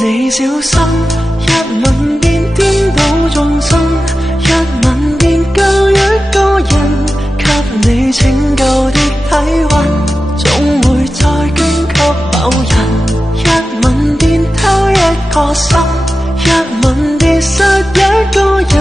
你小心，一吻便颠倒众生，一吻便救一个人。给你拯救的体温，总会再捐给某人。一吻便偷一个心，一吻便失一个人。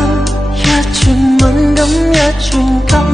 一寸敏感，一寸金。